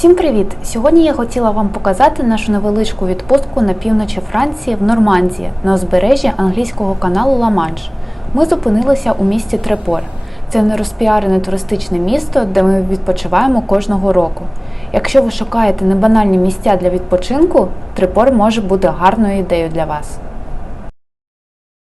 Всім привіт! Сьогодні я хотіла вам показати нашу невеличку відпустку на півночі Франції в Нормандії на узбережжі англійського каналу Ла-Манш. Ми зупинилися у місті Трепор. Це нерозпіарене туристичне місто, де ми відпочиваємо кожного року. Якщо ви шукаєте небанальні місця для відпочинку, Трепор може бути гарною ідеєю для вас.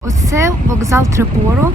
Ось це вокзал Трепору.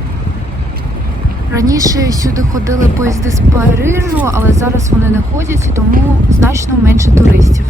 Раніше сюди ходили поїзди з Парижу, але зараз вони не ходять, тому значно менше туристів.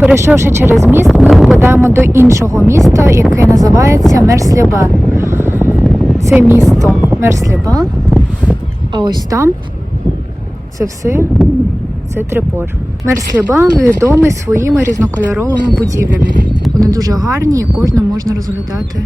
Перейшовши через міст, ми попадаємо до іншого міста, яке називається Мерслєбан. Це місто Мерслєбан. А ось там це все це Трепор. Мерслєбан відомий своїми різнокольоровими будівлями. Вони дуже гарні і кожну можна розглядати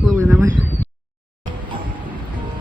хвилинами.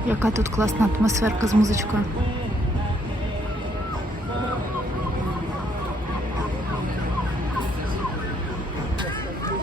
Яка тут класна атмосферка з музичкою.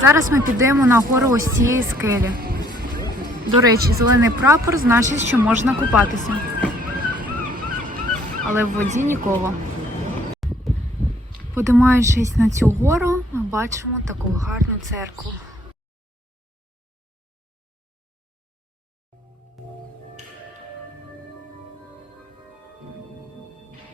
Зараз ми підемо на гору ось цієї скелі. До речі, зелений прапор значить, що можна купатися. Але в воді нікого. Подимаючись на цю гору, ми бачимо таку гарну церкву.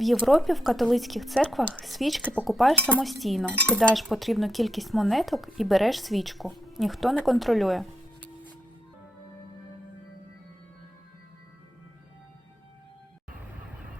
В Європі в католицьких церквах свічки покупаєш самостійно, кидаєш потрібну кількість монеток і береш свічку. Ніхто не контролює.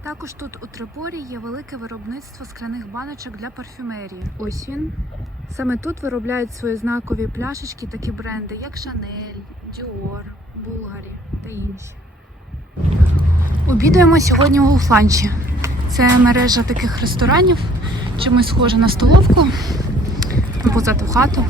Також тут у Трипорі є велике виробництво скляних баночок для парфюмерії. Ось він. Саме тут виробляють свої знакові пляшечки такі бренди, як Chanel, Dior, Bulgari та інші. Обідаємо сьогодні у Фланчі. Це мережа таких ресторанів, чимось схожа на столовку, позаду хату.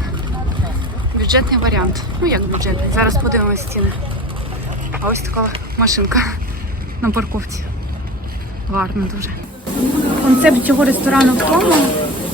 Бюджетний варіант. Ну як бюджетний? Зараз подивимось ціни. А ось така машинка на парковці. Гарно дуже. Концепт цього ресторану в тому,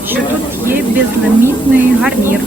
що тут є безлімітний гарнір.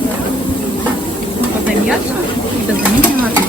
Одне м'ясо і безлімітний гарнір.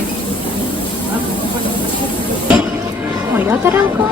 Моя тарелка.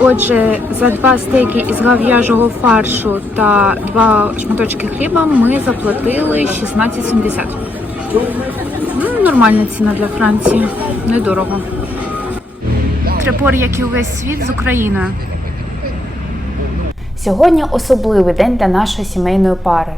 Отже, за два стейки із гав'яжого фаршу та два шматочки хліба ми заплатили 16,70. Ну, нормальна ціна для Франції. Недорого. Трепор, як і увесь світ, з Україною. Сьогодні особливий день для нашої сімейної пари.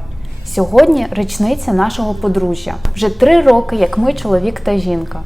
Сьогодні річниця нашого подружжя. Вже три роки, як ми чоловік та жінка.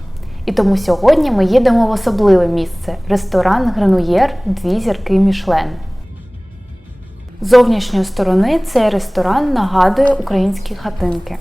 І тому сьогодні ми їдемо в особливе місце ресторан Гренуєр Дві зірки Мішлен. З зовнішньої сторони цей ресторан нагадує українські хатинки.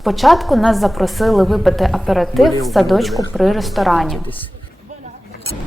Спочатку нас запросили випити аперитив в садочку при ресторані.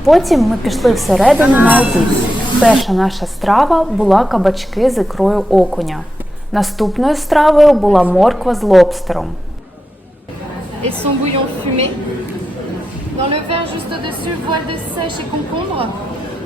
Потім ми пішли всередину на обід. Перша наша страва була кабачки з ікрою окуня. Наступною стравою була морква з лобстером. et son bouillon fumé. Dans le verre juste au-dessus, voile de sèche et concombre.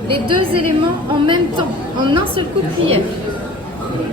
Les deux éléments en même temps, en un seul coup de cuillère.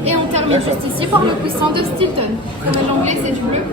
Et on termine juste ici par le cuisson de Stilton. Fromage anglais, c'est du bleu.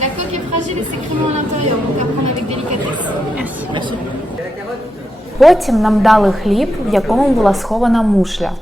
La coque est fragile et c'est crémeux à l'intérieur, donc à prendre avec délicatesse. Merci. Merci. Потім нам дали хліб, в якому була схована мушля.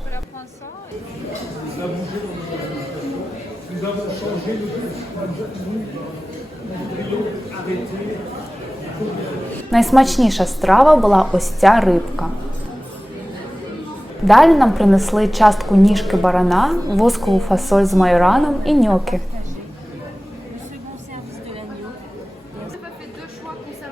Найсмачніша страва була ось ця рибка. Далі нам принесли частку ніжки барана, воскову фасоль з майораном і ньоки.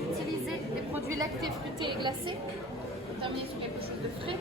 D'utiliser des produits lactés, fruités et glacés pour terminer sur quelque chose de frais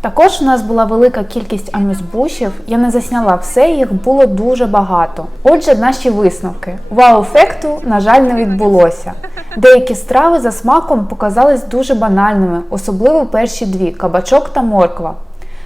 Також у нас була велика кількість амюзбушів. Я не засняла все, їх було дуже багато. Отже, наші висновки. Вау-ефекту, на жаль, не відбулося. Деякі страви за смаком показались дуже банальними, особливо перші дві кабачок та морква.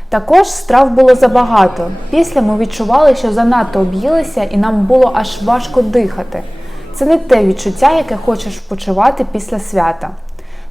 Також страв було забагато. Після ми відчували, що занадто об'їлися і нам було аж важко дихати. Це не те відчуття, яке хочеш почувати після свята.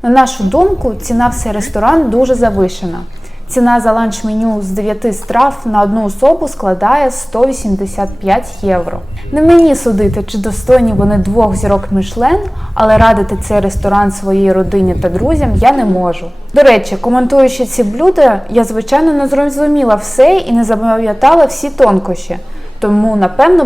На нашу думку, ціна в цей ресторан дуже завишена. Ціна за ланч-меню з 9 страв на одну особу складає 185 євро. Не мені судити, чи достойні вони двох зірок Мішлен, але радити цей ресторан своїй родині та друзям я не можу. До речі, коментуючи ці блюда, я звичайно не зрозуміла все і не запам'ятала всі тонкощі. Тому, напевно,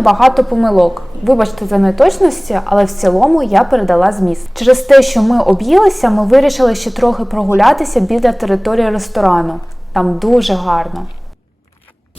багато помилок. Вибачте за неточності, але в цілому я передала зміст. Через те, що ми об'їлися, ми вирішили ще трохи прогулятися біля території ресторану. Там дуже гарно.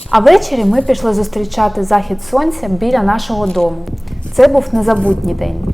А ввечері ми пішли зустрічати захід сонця біля нашого дому. Це був незабутній день.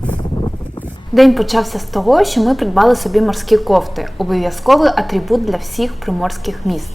День почався з того, що ми придбали собі морські кофти обов'язковий атрибут для всіх приморських міст.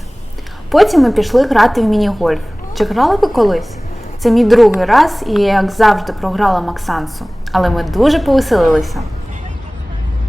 Потім ми пішли грати в міні-гольф. Чи грали ви колись? Це мій другий раз, і я, як завжди, програла Максансу, але ми дуже повеселилися.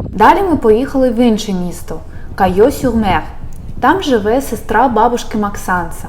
Далі ми поїхали в інше місто Кайо-Сюрмер. Там живе сестра бабушки Максанса.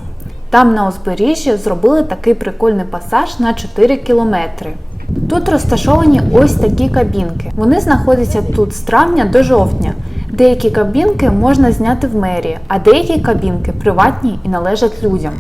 Там на узбережжі зробили такий прикольний пасаж на 4 кілометри. Тут розташовані ось такі кабінки. Вони знаходяться тут з травня до жовтня. Деякі кабінки можна зняти в мерії, а деякі кабінки приватні і належать людям.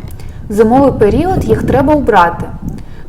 Зимовий період їх треба убрати.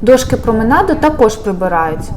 Дошки променаду також прибирають.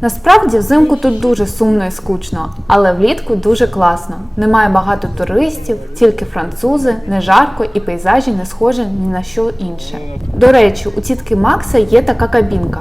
Насправді взимку тут дуже сумно і скучно, але влітку дуже класно. Немає багато туристів, тільки французи, не жарко і пейзажі не схожі ні на що інше. До речі, у тітки Макса є така кабінка.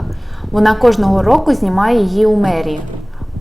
Вона кожного року знімає її у мерії.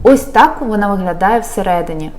Ось так вона виглядає всередині.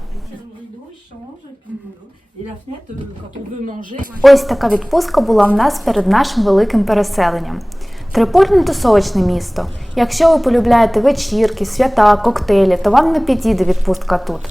Ось така відпустка була в нас перед нашим великим переселенням. Трипольне тусовочне місто. Якщо ви полюбляєте вечірки, свята, коктейлі, то вам не підійде відпустка тут.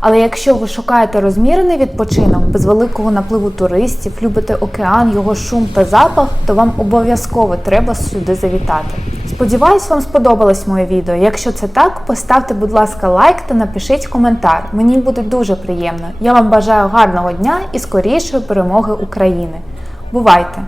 Але якщо ви шукаєте розмірений відпочинок без великого напливу туристів, любите океан, його шум та запах, то вам обов'язково треба сюди завітати. Сподіваюсь, вам сподобалось моє відео. Якщо це так, поставте, будь ласка, лайк та напишіть коментар. Мені буде дуже приємно. Я вам бажаю гарного дня і скорішої перемоги України. Бувайте!